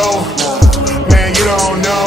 go. Man, you don't know.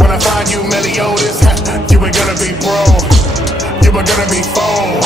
When I find you, Meliodas, you were gonna be bro. You were gonna be foe.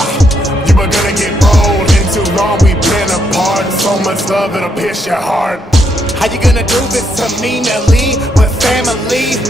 You were gonna get rolled. In too long, we've been apart. So much love, it'll pierce your heart. How you gonna do this to me, Nelly, with family?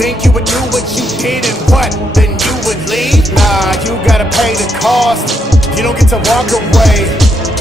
Think you would do what you did and what? Then you would leave? Nah, you gotta pay the cost. You don't get to walk away.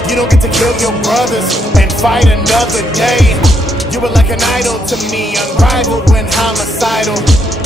You don't get to kill your brothers and fight another day. You were like an idol to me, unrivaled when homicidal.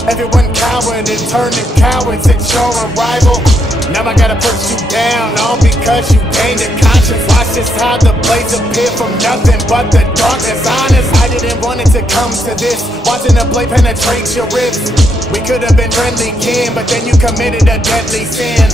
Everyone coward and turning cowards at your arrival. Now I gotta put you down, all because you gained a conscience. Watch this how the blaze appear from nothing but the darkness. Honest, I didn't want it to come to this. Watching the blade penetrate your ribs. We could have been friendly kin, but then you committed a deadly sin.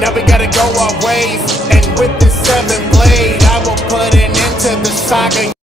Now we gotta go our ways, and with this seven blade, I will put an end to the saga.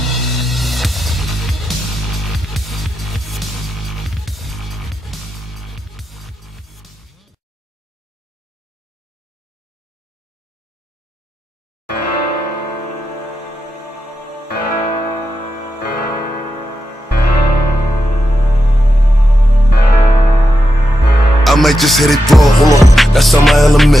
Might just hit it raw. Hold on, that's on my element.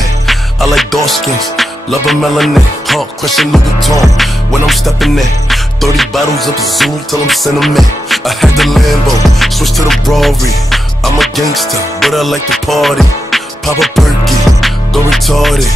I like dark skins, love a melanin. Huh, question Louis Vuitton when I'm stepping in. 30 bottles of Zoom till I'm sentiment. I had the Lambo, switch to the Rari. I'm a gangster, but I like to party. Pop a perky, go retarded.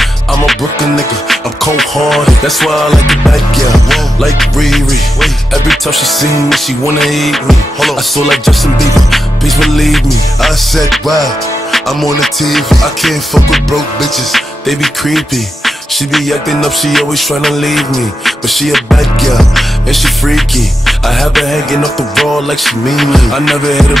I'm a Brooklyn nigga, I'm cold hearted. That's why I like the back, yeah. Like Riri. Every time she see me, she wanna eat me. Hold on. I saw like Justin Bieber, please believe me. I said, wow, I'm on the TV. I can't fuck with broke bitches, they be creepy. She be acting up, she always tryna leave me. But she a bad girl, and she freaky. I have her hanging off the wall like she mean me. I never hit a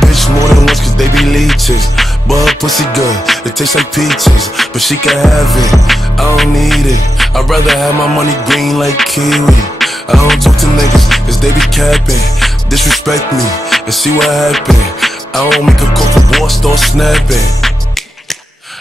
bitch more than once cause they be leeches. but her pussy good. It tastes like peaches, but she can have it. I don't need it. I'd rather have my money green like kiwi. I don't talk to niggas, cause they be capping. Disrespect me and see what happen. I don't make a call for war, start snapping.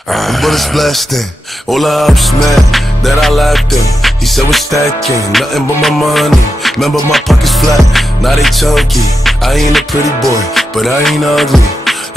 Uh, bullets blasting, all the ops mad that I laughed him. He said we're stacking, nothing but my money. Remember my pockets flat, now they chunky. I ain't a pretty boy, but I ain't ugly.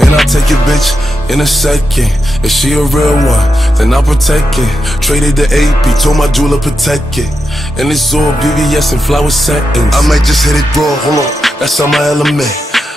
And I'll take your bitch in a second. If she a real one, then I'll protect it. Traded the AP, told my jeweler protect it. And it's all VVS and flower settings. I might just hit it raw, hold on, that's on my element.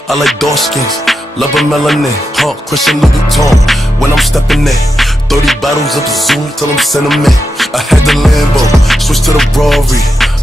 I like dark skins, love a melanin. Heart, Christian Louboutin, when I'm stepping in. 30 bottles of Zoom till I'm sentiment. I had the Lambo, switch to the Rari.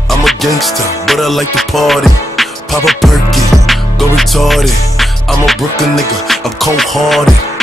I'm a gangster, but I like to party. Pop a perky, go retarded. I'm a Brooklyn nigga, I'm cold hearted.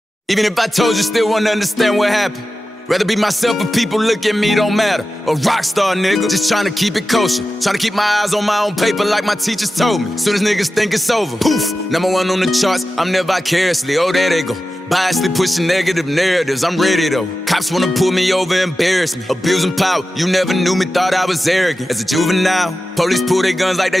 Even if I told you, still wanna understand what happened. Rather be myself if people look at me, don't matter. A rock star nigga, just trying to keep it kosher. Trying to keep my eyes on my own paper like my teachers told me. Soon as niggas think it's over, poof, number one on the charts, I'm never vicariously. Oh, there they go. Biasly pushing negative narratives, I'm ready though. Cops wanna pull me over, embarrass me. Abusing power, you never knew me, thought I was arrogant. As a juvenile, police pull their guns like they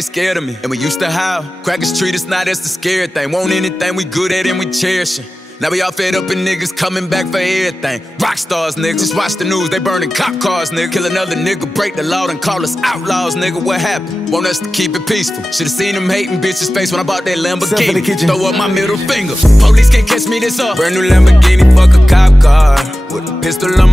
scared of me. And we used to howl, crackers treat us not as the scared thing. Want anything we good at and we cherish it. Now we all fed up and niggas coming back for everything. Rock stars, nigga. Just watch the news, they burning cop cars, nigga. Kill another nigga, break the law, and call us outlaws, nigga. What happened? Want us to keep it peaceful. Should've seen them hating bitches' face when I bought that Lamborghini. Throw up my middle finger. Police can't catch me this up. Brand new Lamborghini, fuck a cop car. With a pistol on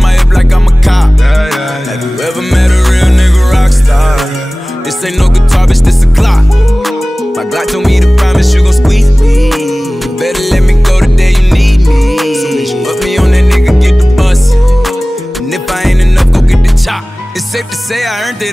my hip like I'm a cop. Have you ever met a real nigga rock star? This ain't no guitar, bitch, this a clock.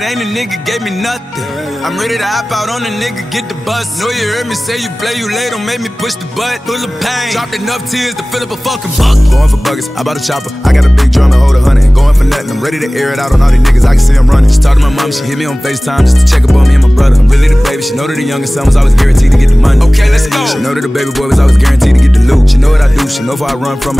It, ain't a nigga gave me nothing. I'm ready to hop out on a nigga, get the bus. Know you heard me say you play, you late, don't make me push the butt. Full of pain, dropped enough tears to fill up a fucking bucket. Going for buggers, I bought a chopper. I got a big drum to hold a hundred. Going for nothing, I'm ready to air it out on all these niggas. I can see I'm running. Just talked to my mom, she hit me on FaceTime just to check up on me and my brother. I'm really the baby, she know that the youngest son was always guaranteed to get the money. Okay, let's go. She know that the baby boy was always guaranteed to get the loot. She know what I do, she know if I run from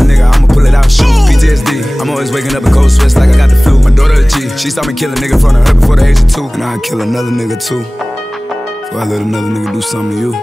a nigga, I'ma pull it out, shoot. PTSD, I'm always waking up in cold sweats like I got the flu. My daughter a G, she saw me kill a nigga in front of her before the age of two. And I'd kill another nigga too. Before I let another nigga do something to you.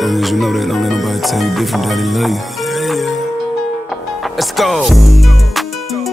As you know that, don't let nobody tell you different that they love you. Let's go.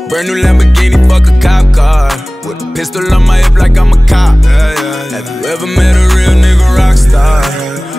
Brand new Lamborghini, fuck a cop car. With a pistol on my hip like I'm a cop. Have you ever met a real nigga rock star?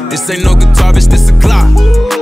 This ain't no guitar, bitch, this a clock.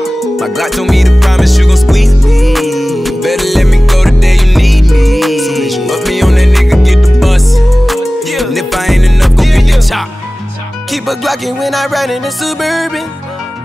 In the Suburban.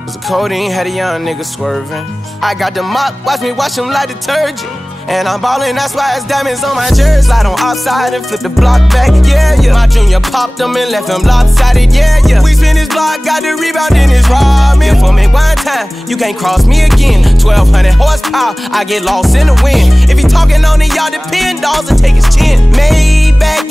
Cause the codeine had a young nigga swerving. I got the mop, watch me wash him like detergent. And I'm ballin', that's why it's diamonds on my jersey. Slide on outside and flip the block back, yeah, yeah. My junior popped him and left him lopsided, yeah, yeah. We spin his block, got the rebound in his ramen. For me one time, you can't cross me again. 1200 horsepower, I get lost in the wind. If he talking on it, y'all depend, dolls and take his chin. Maybach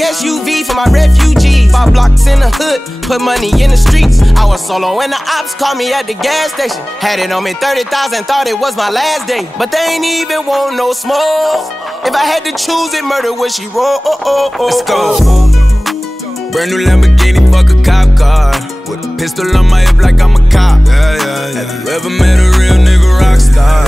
SUV for my refugees. Five blocks in the hood, put money in the streets. I was solo and the ops called me at the gas station. Had it on me 30,000, thought it was my last day. But they ain't even want no smoke. Oh, if I had to choose it, murder would she roll? Oh, oh, oh, Let's go. oh. Brand new Lamborghini, fuck a cop car. With a pistol on my hip like I'm a cop. Have you ever met a real nigga rock star?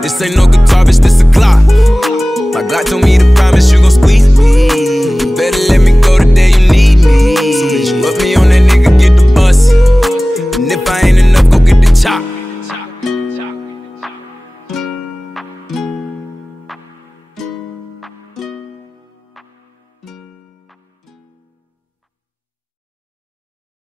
This ain't no guitar, bitch, this a clock. My Glock told me to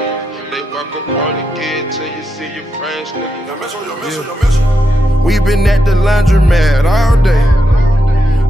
nigga. They walk up on you, get till you see your friends, nigga. Now mess on your mess on your mess We been at the laundromat all day.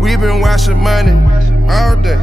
We've been washing money all day.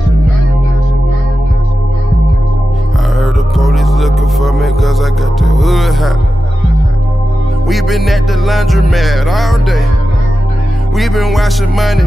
I heard the police looking for me cause I got the hood hat. We've been at the laundromat all day. We've been washing money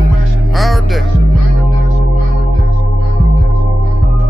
all day.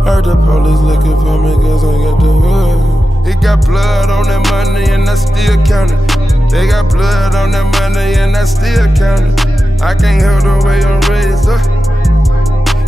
Heard the police looking for me cause I got the hood. It got blood on that money and I still count it. They got blood on that money and I still count it. I can't help the way I'm raised up.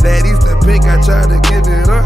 That Easter pink, I tried to give it up.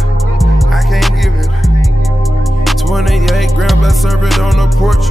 I can't give it up. 28 grams, I serve it on the porch.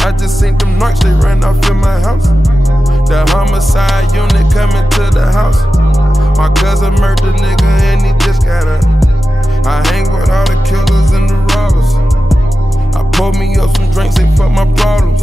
I just seen them knocks, they ran off in my house. The homicide unit coming to the house. My cousin murdered nigga and he just got up. I hang with all the killers and the robbers. I pour me up some drinks, and fuck my problems.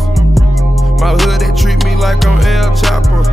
My hood, they treat me like I'm El Chapo.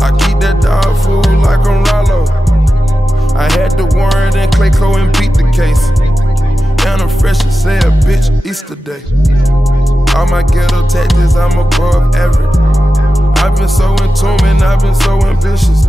I keep that dog food like I'm Rollo. I had the warrant and Clayco and beat the case. And I'm fresh as hell, bitch, Easter Day. All my ghetto tactics, I'm above average. I've been so in tune and I've been so ambitious.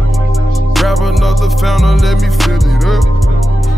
Grab another fountain, let me fill it up.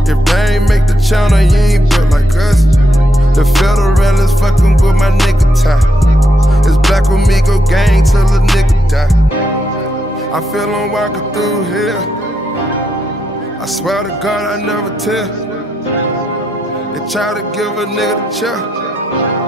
If they ain't make the channel, you ain't built like us. The federal is fucking with my nigga tie. It's Black Amigo gang till a nigga die. I feel I'm walking through here. I swear to God, I never tell. They try to give a nigga the chair.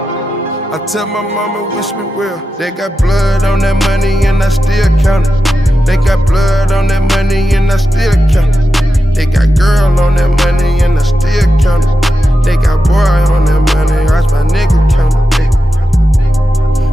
I tell my mama, wish me well. They got blood on that money and I still count it. They got blood on that money and I still count it. They got girl on that money and I still count it. They got boy on that money, watch my nigga count it.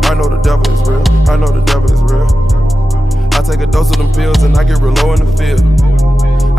I know the devil is real. I know the devil is real. I take a dose of them pills and I get real low in the field.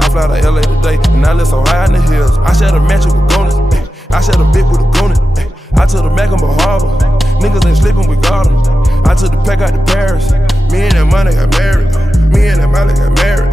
I fly to LA today and I live so high in the hills. I share a mansion with bonus. Eh. I share a bit with a gonet. Eh. I took the Mac in Bahama. Niggas ain't sleeping, we got them. I took the pack out to Paris. Me and that money got married. Me and that money got married.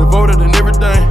Devoted and everything.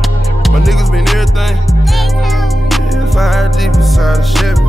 My niggas been everything. Yeah, fire deep inside the Chevy.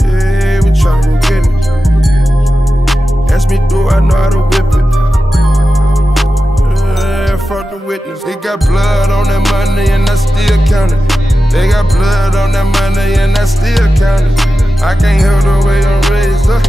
Yeah, we tryna get it. Ask me, do I know how to whip it? Yeah, fuck the witness. They got blood on that money and I still count it. They got blood on that money and I still count it. I can't help the way I'm raised up.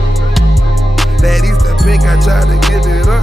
That Easter pink, I tried to give it up.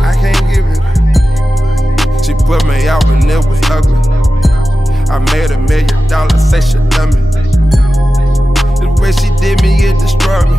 I can't give it up. She put me out when it was ugly. I made a million dollars, say she done me. The way she did me, it destroyed me.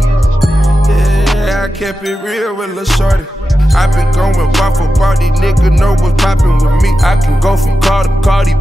Yeah, I kept it real with Lil Shorty. I been going bar for these niggas know what's poppin' with me. I can go from car to car, these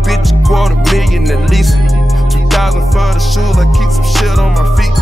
2000 for the shoes, I keep some shit on my feet.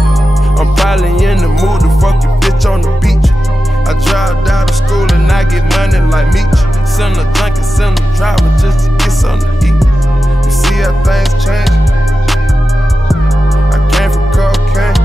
I'm probably in the mood to fuck your bitch on the beach. I drive down to school and I get money like Meech. Send a drink and send a driver just to get something to eat. You see how things change? I came from cocaine.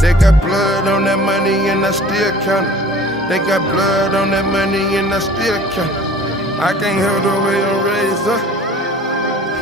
They got blood on that money and I still count it. They got blood on that money and I still count it. I can't help the way I'm raised up.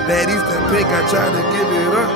That Easter pick, I tried to give it up.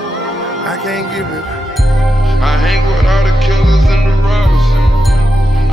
I can't give it up. I hang with all the killers and the robbers.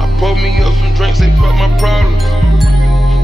I pour me up some drinks, they fuck my problems.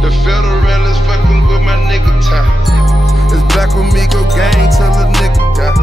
The federal is fucking with my nigga tie. It's Black Amigo gang till a nigga die.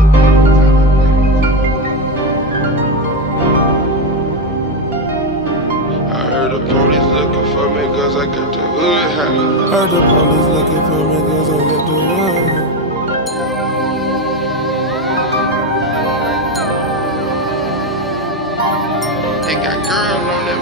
I heard the police looking for me cause I got the hood hat. Heard the police looking for me cause I got the hood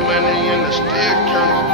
hat. They got girl on